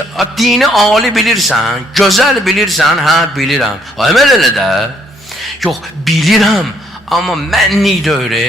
A, dini ali bilirsən, gözəl bilirsən, hə bilirəm. Əməl elə də. Yox, bilirəm, amma mənni dövrü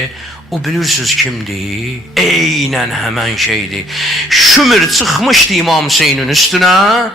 o bilirsiniz kimdir? Eynən həmən şeydir. Şümür çıxmışdı İmam Hüseynin üstünə.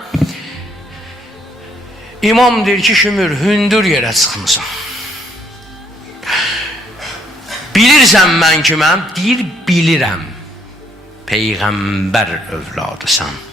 İmam deyir ki, Şümür, hündür yerə çıxmısan. Bilirsən mən kiməm? Deyir, bilirəm. Peyğəmbər övladısan.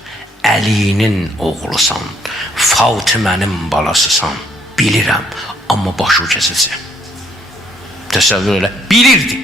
Əlinin oğlusan. Fatimənin balasısan. Bilirəm, amma başı kəsilsin. Təsəvvür elə. Bilirdi.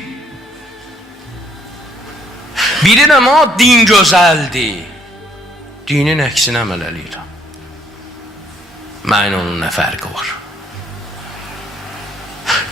Bilirəm ha din gözəldir. Dinin əksinə əməl eləyirəm. Mənim onun nə fərqi var?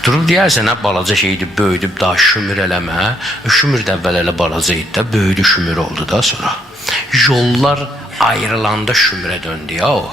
Durub deyərsən, nə balaca şeydir, böyüdüb daha şümür eləmə. Şümür də əvvəl elə balaca idi də, böyüdü şümür oldu da sonra. Yollar ayrılanda şümürə döndü ya o.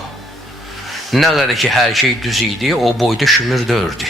Nə qədər ki hər şey düz idi, o boyda şümür dördü.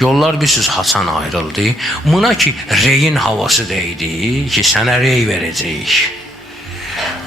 Yollar bir söz Hasan ayrıldı. Buna ki reyin havası değdi ki sənə rey verəcəyik.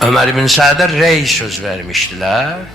Ömer bin Sa'da rey söz vermişdilər.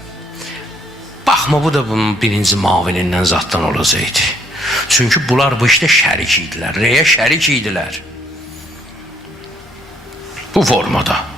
Baxma bu da bunun birinci mavinindən zatdan olacaqdı. Çünki bunlar bu işdə şərik idilər. Reyə şərik idilər. Bu formada.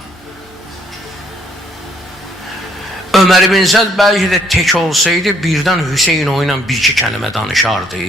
Ömer bin Zəd bəlkə də tək olsaydı birdən Hüseyn o ilə bir-iki kəlmə danışardı,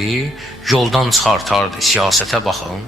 yoldan çıxartardı, siyasətə baxın.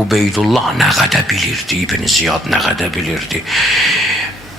Ubeydullah nə qədər bilirdi, İbn Ziyad nə qədər bilirdi.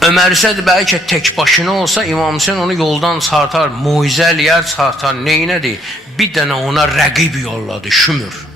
Ömer Zəd bəlkə tək başına olsa İmam Hüseyn onu yoldan çıxartar, muizə eləyər, çıxartar. Neynədir? Bir dənə ona rəqib yolladı, Şümür.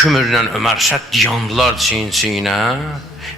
Şümürlə Ömer Səd yandılar çiyin-çiyinə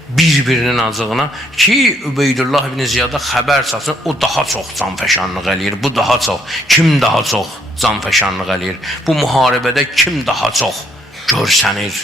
bir-birinin acığına ki Übeydullah ibn Ziyada xəbər çalsın, o daha çox canfəşanlıq eləyir, bu daha çox, kim daha çox canfəşanlıq eləyir, bu müharibədə kim daha çox görsənir,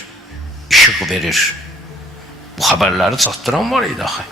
işıq verir. Bu xəbərləri çatdıran var idi axı.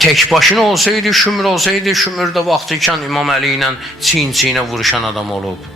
Tək başına olsaydı, şümür olsaydı, şümür də vaxtı ikən İmam Əli ilə çiyin-çiyinə vuruşan adam olub.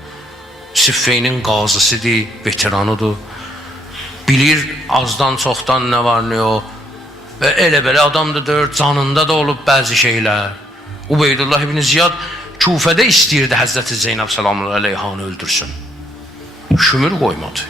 Siffeynin qazısıdır, veteranıdır bilir azdan çoxdan nə var nə yox. Və elə belə adam da dör, canında da olub bəzi şeylər. Ubeydullah ibn Ziyad Kufədə istəyirdi Həzrəti Zeynəb salamun əleyhanı öldürsün. Şümür qoymadı.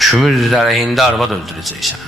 Şümür əleyhində arvad öldürəcəksən.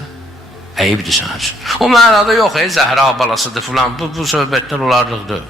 Əyibdir sən üçün. O mənada yox, ey Zəhra balasıdır filan. Bu, bu söhbətlər olarlıqdır.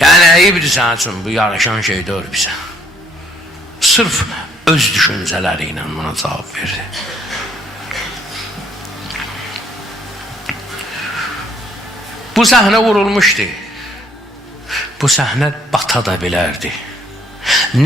Yəni əyibdir sən üçün bu yaraşan şey deyil bizə. Sırf öz düşüncələri ilə buna cavab verdi. Bu səhnə vurulmuşdu. Bu səhnə bata da bilərdi.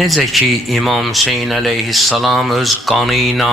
Necə ki İmam Hüseyn əleyhissalam öz qanı ilə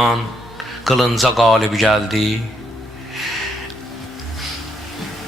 qılınca qalib gəldi.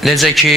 Necə ki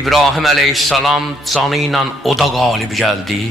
İbrahim əleyhissalam canı ilə oda qalib gəldi.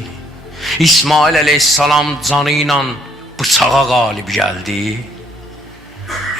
İsmail əleyhissalam canı ilə bıçağa qalib gəldi.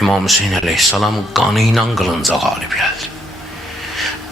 İmam Hüseyin əleyhissalam qanı ilə qılınca qalib gəldi.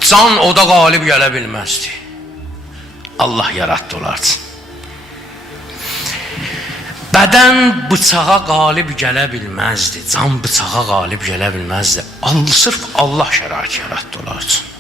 Can oda qalib gələ bilməzdi. Allah yaratdı onlar üçün. Bədən bıçağa qalib gələ bilməzdi. Can bıçağa qalib gələ bilməzdi. Sırf Allah şərait yaratdı onlar üçün.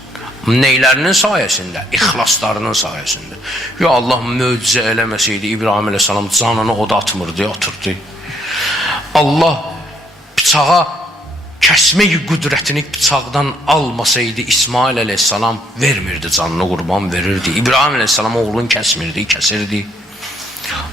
Neylərinin sayəsində? İxlaslarının sayəsində. Ya Allah möcüzə eləməsəydi İbrahim əleyhissalam canını oda atmırdı, atırdı. Allah bıçağa kəsmək qüdrətini bıçaqdan almasaydı İsmail əleyhissalam vermirdi canını qurban verirdi. İbrahim əleyhissalam oğlunu kəsmirdi, kəsirdi.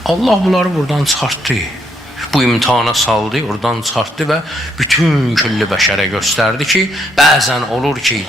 Allah bunları buradan çıxartdı. Bu imtihana saldı, oradan çıxartdı və bütün külli bəşərə göstərdi ki, bəzən olur ki,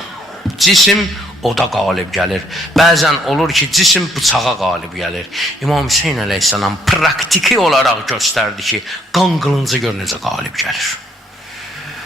cisim oda qalib gəlir. Bəzən olur ki, cisim bıçağa qalib gəlir. İmam Hüseyn əleyhissalam praktiki olaraq göstərdi ki, qan qılıncı gör necə qalib gəlir.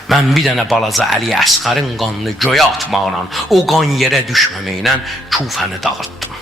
Mən bir dənə balaca Əli Əsqərin qanını göyə atmaqla, o qan yerə düşməməklə Kufəni dağıtdım.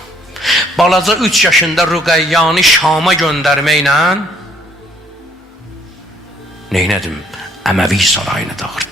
Balaca 3 yaşında Rüqəyyanı Şama göndərməklə neynədim? Əməvi sarayını dağıtdım.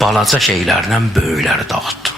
Balaca şeylərlə böyükləri dağıtdım.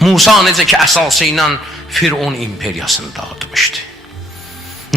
Musa necə ki əsası ilə Firon imperiyasını dağıtmışdı.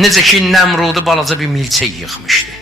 Necə ki Nəmrudu balaca bir milçək yıxmışdı.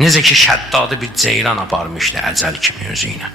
Necə ki Şəddadı bir ceyran aparmışdı əcəl kimi özü ilə.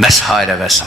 və s.